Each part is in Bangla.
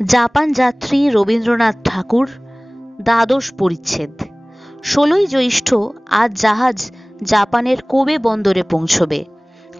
জাপান যাত্রী রবীন্দ্রনাথ ঠাকুর, দ্বাদশ পরিচ্ছেদ। ষোলোই জ্যৈষ্ঠ আজ জাহাজ জাপানের কোবে বন্দরে পৌঁছবে।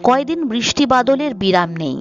কয়দিন বৃষ্টি বাদলের বিরাম নেই।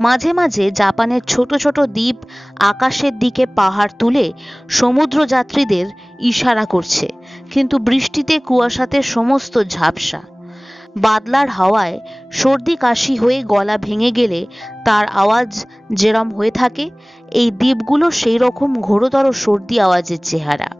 মাঝে মাঝে জাপানের ছোট ছোট দ্বীপ আকাশের দিকে পাহাড় তুলে সমুদ্র যাত্রীদের ইশারা করছে, কিন্তু বৃষ্টিতে কুয়াশাতে সমস্ত ঝাপসা। বাদলার হাওয়ায় সর্দি কাশি হয়ে গলা ভেঙে গেলে তার আওয়াজ যেরম হয়ে থাকে, এই দ্বীপগুলো সেই রকম ঘোরতর সর্দি আওয়াজের চেহারা।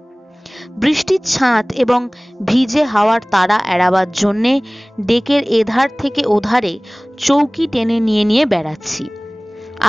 বৃষ্টির ছাঁট এবং ভিজে হাওয়ার তারা এড়াবার জন্যে ডেকের এধার থেকে ওধারে চৌকি টেনে নিয়ে নিয়ে বেড়াচ্ছি।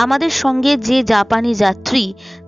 আমাদের সঙ্গে যে জাপানি যাত্রী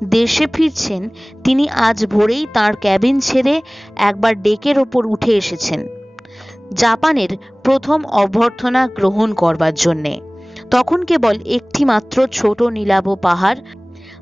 দেশে ফিরছেন, তিনি আজ ভোরেই তার ক্যাবিন ছেড়ে একবার ডেকের ওপর উঠে এসেছেন। জাপানের প্রথম অভ্যর্থনা গ্রহণ করবার জন্যে। তখন কেবল একটি মাত্র ছোট নীলাভ পাহাড়,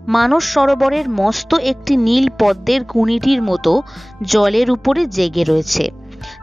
মানস সরোবরের মস্ত একটি নীল পদ্মের কুনিটির মতো জলের উপরে জেগে রয়েছে।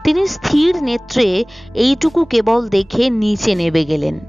তিনি স্থির নেত্রে এইটুকু কেবল দেখে নিচে নেবে গেলেন।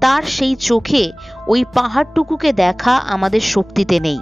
তার সেই চোখে ওই পাহাড়টুকুকে দেখা আমাদের শক্তিতে নেই।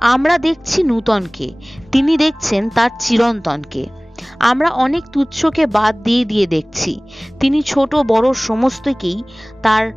আমরা দেখছি নূতনকে, তিনি দেখছেন তার চিরন্তনকে। আমরা অনেক তুচ্ছকে বাদ দিয়ে দিয়ে দেখছি। তিনি ছোট, বড় সমস্তকেই তার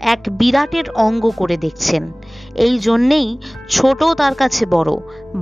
এক বিরাটের অঙ্গ করে দেখছেন। এই জন্যেই ছোট তার কাছে বড়,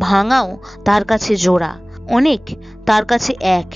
ভাঙাও তার কাছে জোড়া, অনেক তার কাছে এক।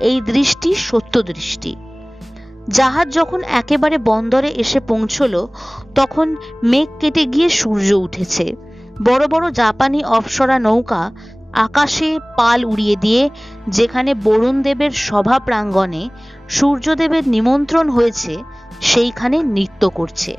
এই দৃষ্টি সত্য দৃষ্টি। জাহাজ যখন একেবারে বন্দরে এসে পৌঁছলো, তখন মেঘ কেটে গিয়ে সূর্য উঠেছে। বড় বড় জাপানি অপসরা নৌকা আকাশে পাল উড়িয়ে দিয়ে যেখানে বরুণ দেবের সভা প্রাঙ্গণে সূর্যদেবের নিমন্ত্রণ হয়েছে, সেইখানে নৃত্য করছে।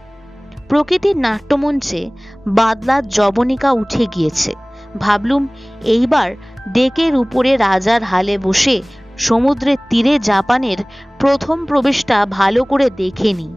প্রকৃতির নাট্যমঞ্চে বাদলার জবনিকা উঠে গিয়েছে। ভাবলুম, এইবার ডেকের উপরে রাজার হালে বসে সমুদ্রের তীরে জাপানের প্রথম প্রবেশটা ভালো করে দেখে নি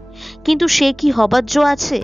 কিন্তু সে কি হবাজ্য আছে?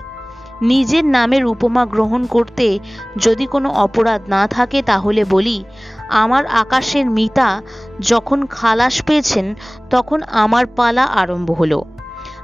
নিজের নামের উপমা গ্রহণ করতে যদি কোনো অপরাধ না থাকে তাহলে বলি, আমার আকাশের মিতা যখন খালাস পেয়েছেন তখন আমার পালা আরম্ভ হলো।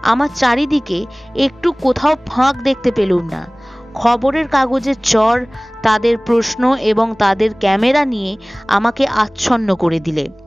আমার চারিদিকে একটু কোথাও ফাঁক দেখতে পেলুম না। খবরের কাগজের চর, তাদের প্রশ্ন এবং তাদের ক্যামেরা নিয়ে আমাকে আচ্ছন্ন করে দিলে।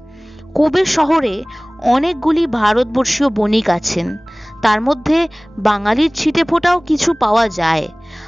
কোবে শহরে অনেকগুলি ভারতবর্ষীয় বণিক আছেন। তার মধ্যে বাঙালির ছিটে ফোটাও কিছু পাওয়া যায়।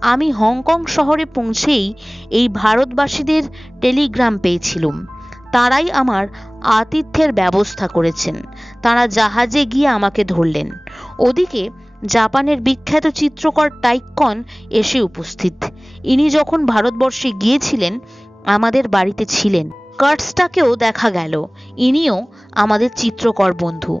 আমি হংকং শহরে পৌঁছেই এই ভারতবাসীদের টেলিগ্রাম পেয়েছিলুম। তারাই আমার আতিথ্যের ব্যবস্থা করেছেন। তারা জাহাজে গিয়ে আমাকে ধরলেন। ওদিকে জাপানের বিখ্যাত চিত্রকর টাইকন এসে উপস্থিত। ইনি যখন ভারতবর্ষে গিয়েছিলেন, আমাদের বাড়িতে ছিলেন। কার্টসটাকেও দেখা গেল। ইনিও আমাদের চিত্রকর বন্ধু।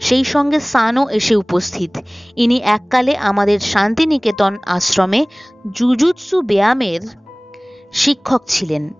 সেই সঙ্গে সানও এসে উপস্থিত। ইনি এককালে আমাদের শান্তিনিকেতন আশ্রমে জুজুৎসু ব্যায়ামের শিক্ষক ছিলেন।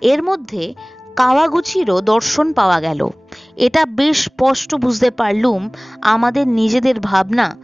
এর মধ্যে কাওয়াগুচিরও দর্শন পাওয়া গেল। এটা বেশ স্পষ্ট বুঝতে পারলুম আমাদের নিজেদের ভাবনা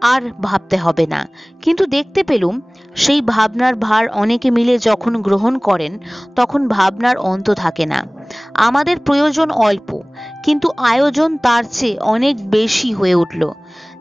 আর ভাবতে হবে না। কিন্তু দেখতে পেলুম, সেই ভাবনার ভার অনেকে মিলে যখন গ্রহণ করেন, তখন ভাবনার অন্ত থাকে না। আমাদের প্রয়োজন অল্প, কিন্তু আয়োজন তার চেয়ে অনেক বেশি হয়ে উঠল।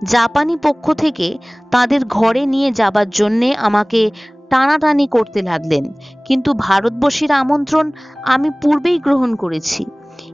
জাপানি পক্ষ থেকে তাদের ঘরে নিয়ে যাবার জন্যে আমাকে টানাটানি করতে লাগলেন, কিন্তু ভারতবর্ষীর আমন্ত্রণ আমি পূর্বেই গ্রহণ করেছি।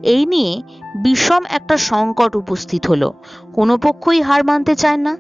এই নিয়ে বিষম একটা সংকট উপস্থিত হলো। কোনো পক্ষই হার মানতে চায় না।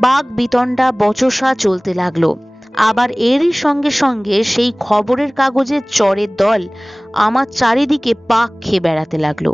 বাঘ বিতণ্ডা বচসা চলতে লাগল। আবার এরই সঙ্গে সঙ্গে সেই খবরের কাগজের চরের দল আমার চারিদিকে পাক খেয়ে বেড়াতে লাগল।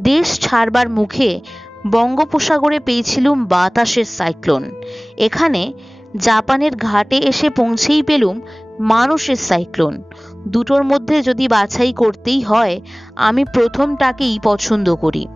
দেশ ছাড়বার মুখে বঙ্গোপসাগরে পেয়েছিলুম বাতাসের সাইক্লোন। এখানে জাপানের ঘাটে এসে পৌঁছেই পেলুম মানুষের সাইক্লোন। দুটোর মধ্যে যদি বাছাই করতেই হয়, আমি প্রথমটাকেই পছন্দ করি।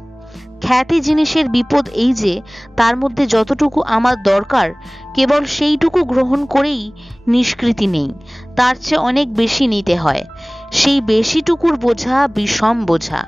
খ্যাতি জিনিসের বিপদ এই যে, তার মধ্যে যতটুকু আমার দরকার, কেবল সেইটুকু গ্রহণ করেই নিষ্কৃতি নেই। তার চেয়ে অনেক বেশি নিতে হয়। সেই বেশিটুকুর বোঝা বিষম বোঝা।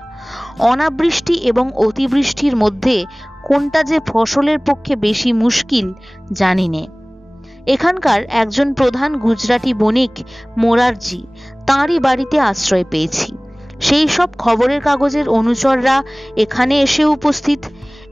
অনাবৃষ্টি এবং অতিবৃষ্টির মধ্যে কোনটা যে ফসলের পক্ষে বেশি মুশকিল, জানি নে। এখানকার একজন প্রধান গুজরাটি বণিক মোরারজি, তাঁরই বাড়িতে আশ্রয় পেয়েছি। সেই সব খবরের কাগজের অনুচররা এখানে এসে উপস্থিত।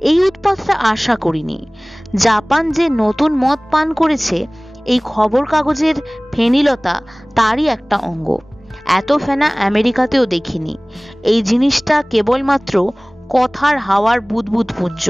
এই উৎপাতটা আশা করিনি। জাপান যে নতুন মদ পান করেছে, এই খবর কাগজের ফেনিলতা তারই একটা অঙ্গ। এত ফেনা আমেরিকাতেও দেখিনি। এই জিনিসটা কেবলমাত্র কথার হাওয়ার বুদবুদ পুঞ্জ।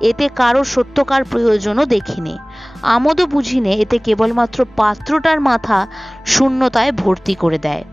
এতে কারও সত্যকার প্রয়োজনও দেখিনি। আমোদও বুঝিনে এতে কেবলমাত্র পাত্রটার মাথা শূন্যতায় ভর্তি করে দেয়।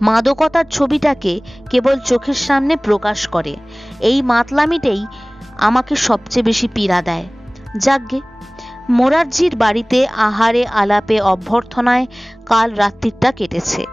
মাদকতার ছবিটাকে কেবল চোখের সামনে প্রকাশ করে। এই মাতলামিটাই আমাকে সবচেয়ে বেশি পীড়া দেয়। যাগ্গে মোরারজির বাড়িতে আহারে আলাপে অভ্যর্থনায় কাল রাত্রিটা কেটেছে।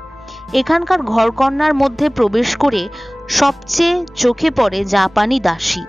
এখানকার ঘরকন্যার মধ্যে প্রবেশ করে সবচেয়ে চোখে পড়ে জাপানি দাসী।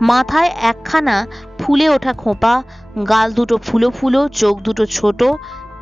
মাথায় একখানা ফুলে ওঠা খোঁপা, গাল দুটো ফুলো ফুলো, চোখ দুটো ছোট,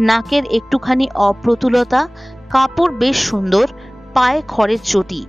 নাকের একটুখানি অপ্রতুলতা কাপড় বেশ সুন্দর, পায়ে খড়ের চটি।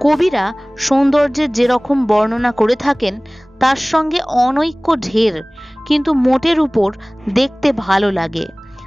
কবিরা সৌন্দর্যের যেরকম বর্ণনা করে থাকেন, তার সঙ্গে অনৈক্য ঢের, কিন্তু মোটের উপর দেখতে ভালো লাগে।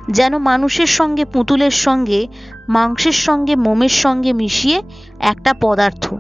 যেন মানুষের সঙ্গে, পুতুলের সঙ্গে, মাংসের সঙ্গে, মোমের সঙ্গে মিশিয়ে একটা পদার্থ।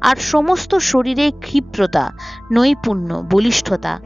আর সমস্ত শরীরে ক্ষিপ্রতা, নৈপুণ্য, বলিষ্ঠতা।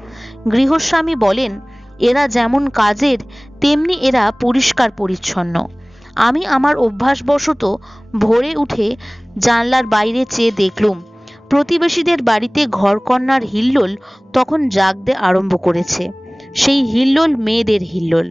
গৃহস্বামী বলেন, এরা যেমন কাজের, তেমনি এরা পরিষ্কার পরিচ্ছন্ন আমি আমার অভ্যাসবশত ভোরে উঠে জানলার বাইরে চেয়ে দেখলুম, প্রতিবেশীদের বাড়িতে ঘরকন্যার হিল্লোল তখন জাগতে আরম্ভ করেছে। সেই হিল্লোল মেয়েদের হিল্লোল।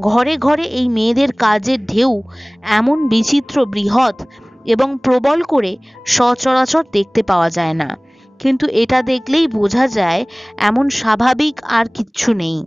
ঘরে ঘরে এই মেয়েদের কাজের ঢেউ এমন বিচিত্র বৃহৎ এবং প্রবল করে সচরাচর দেখতে পাওয়া যায় না। কিন্তু এটা দেখলেই বোঝা যায়, এমন স্বাভাবিক আর কিচ্ছু নেই।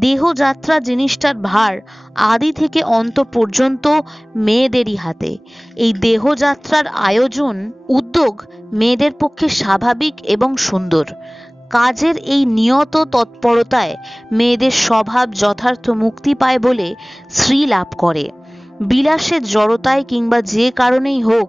দেহযাত্রা জিনিসটার ভার আদি থেকে অন্ত পর্যন্ত মেয়েদেরই হাতে। এই দেহযাত্রার আয়োজন, উদ্যোগ মেয়েদের পক্ষে স্বাভাবিক এবং সুন্দর। কাজের এই নিয়ত তৎপরতায় মেয়েদের স্বভাব যথার্থ মুক্তি পায় বলে শ্রী লাভ করে। বিলাসের জড়তায় কিংবা যে কারণেই হোক,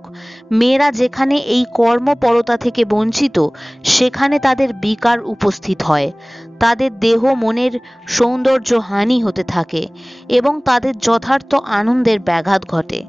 মেয়েরা যেখানে এই কর্মপরতা থেকে বঞ্চিত, সেখানে তাদের বিকার উপস্থিত হয়। তাদের দেহ মনের সৌন্দর্য হানি হতে থাকে এবং তাদের যথার্থ আনন্দের ব্যাঘাত ঘটে।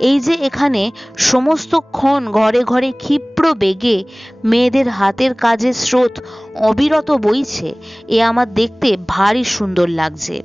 এই যে এখানে সমস্তক্ষণ ঘরে ঘরে ক্ষিপ্র বেগে মেয়েদের হাতের কাজের স্রোত অবিরত বইছে, এ আমার দেখতে ভারী সুন্দর লাগছে।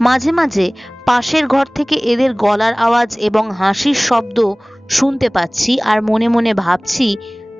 মাঝে মাঝে পাশের ঘর থেকে এদের গলার আওয়াজ এবং হাসির শব্দ শুনতে পাচ্ছি আর মনে মনে ভাবছি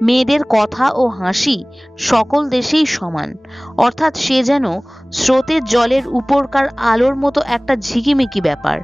মেয়েদের কথা ও হাসি সকল দেশেই সমান। অর্থাৎ সে যেন স্রোতের জলের উপরকার আলোর মতো একটা ঝিকিমিকি ব্যাপার।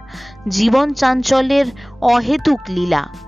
জীবন চাঞ্চল্যের অহেতুক লীলা।